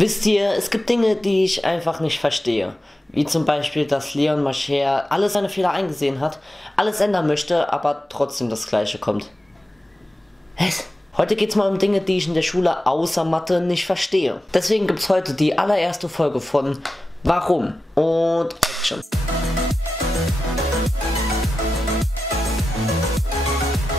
Wisst ihr, es gibt Dinge, die ich einfach nicht verstehe. Wie zum Beispiel, dass Leon Mascher alle seine Fehler eingesehen hat, alles ändern möchte, aber trotzdem das gleiche kommt. Was? Heute geht es mal um Dinge, die ich in der Schule außer Mathe nicht verstehe. Deswegen gibt es heute die allererste Folge von Warum und Action.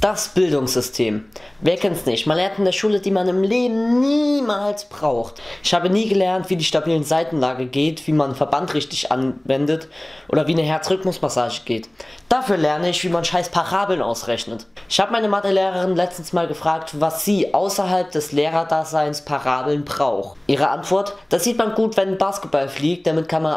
Das Bildungssystem. Wer kennt's nicht? Man lernt in der Schule, die man im Leben niemals braucht. Ich habe nie gelernt, wie die stabilen Seitenlage geht, wie man Verband richtig anwendet oder wie eine Herzrhythmusmassage geht. Dafür lerne ich, wie man scheiß Parabeln ausrechnet. Ich habe meine Mathelehrerin letztens mal gefragt, was sie außerhalb des Lehrerdaseins Parabeln braucht. Ihre Antwort, das sieht man gut, wenn ein Basketball fliegt, damit kann man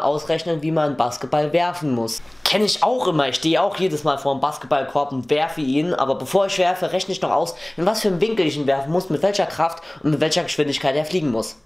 ausrechnen, wie man einen Basketball werfen muss. Kenne ich auch immer, ich stehe auch jedes Mal vor dem Basketballkorb und werfe ihn, aber bevor ich werfe, rechne ich noch aus, in was für einem Winkel ich ihn werfen muss, mit welcher Kraft und mit welcher Geschwindigkeit er fliegen muss.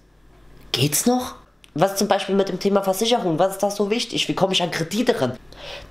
Geht's noch? Was zum Beispiel mit dem Thema Versicherung? Was ist das so wichtig? Wie komme ich an Kredite ran?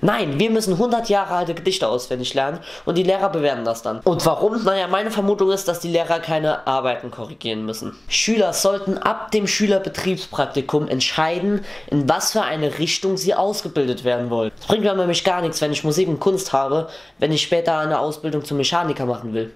Nein, wir müssen 100 Jahre alte Gedichte auswendig lernen und die Lehrer bewerten das dann. Und warum? Naja, meine Vermutung ist, dass die Lehrer keine Arbeiten korrigieren müssen. Schüler sollten ab dem Schülerbetriebspraktikum entscheiden, in was für eine Richtung sie ausgebildet werden wollen. Es bringt mir nämlich gar nichts, wenn ich Musik und Kunst habe, wenn ich später eine Ausbildung zum Mechaniker machen will.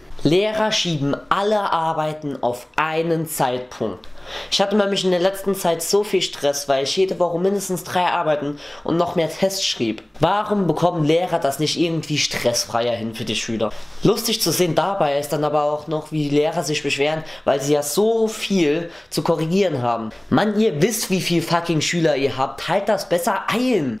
Lehrer schieben alle Arbeiten auf einen Zeitpunkt. Ich hatte nämlich in der letzten Zeit so viel Stress, weil ich jede Woche mindestens drei Arbeiten und noch mehr Tests schrieb. Warum bekommen Lehrer das nicht irgendwie stressfreier hin für die Schüler? Lustig zu sehen dabei ist dann aber auch noch, wie die Lehrer sich beschweren, weil sie ja so viel zu korrigieren haben. Mann, ihr wisst, wie viel fucking Schüler ihr habt. Halt das besser ein.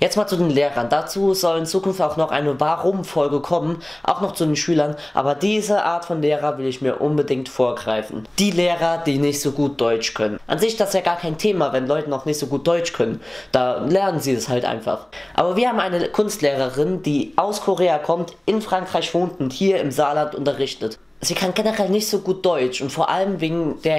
Jetzt mal zu den Lehrern. Dazu soll in Zukunft auch noch eine Warum-Folge kommen, auch noch zu den Schülern. Aber diese Art von Lehrer will ich mir unbedingt vorgreifen. Die Lehrer, die nicht so gut Deutsch können. An sich das ja gar kein Thema, wenn Leute noch nicht so gut Deutsch können. Da lernen sie es halt einfach. Aber wir haben eine Kunstlehrerin, die aus Korea kommt, in Frankreich wohnt und hier im Saarland unterrichtet. Sie kann generell nicht so gut Deutsch und vor allem wegen der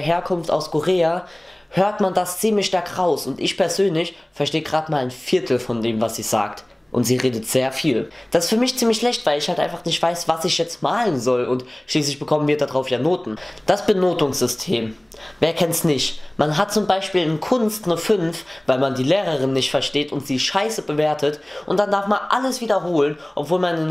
Herkunft aus Korea hört man das ziemlich stark raus und ich persönlich verstehe gerade mal ein Viertel von dem, was sie sagt und sie redet sehr viel. Das ist für mich ziemlich schlecht, weil ich halt einfach nicht weiß, was ich jetzt malen soll und schließlich bekommen wir darauf ja Noten. Das Benotungssystem. Wer kennt's nicht? Man hat zum Beispiel in Kunst eine 5, weil man die Lehrerin nicht versteht und sie scheiße bewertet und dann darf man alles wiederholen, obwohl man in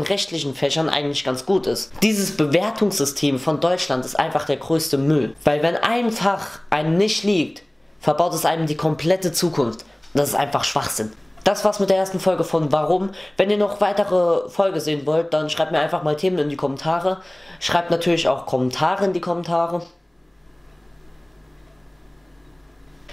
rechtlichen Fächern eigentlich ganz gut ist. Dieses Bewertungssystem von Deutschland ist einfach der größte Müll, weil wenn ein Fach einem nicht liegt, verbaut es einem die komplette Zukunft. Das ist einfach Schwachsinn. Das war's mit der ersten Folge von Warum. Wenn ihr noch weitere Folge sehen wollt, dann schreibt mir einfach mal Themen in die Kommentare. Schreibt natürlich auch Kommentare in die Kommentare.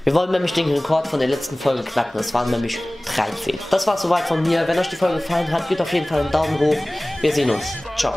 Wir wollen nämlich den Rekord von der letzten Folge knacken. Es waren nämlich 13. Das war's soweit von mir. Wenn euch die Folge gefallen hat, gebt auf jeden Fall einen Daumen hoch. Wir sehen uns. Ciao.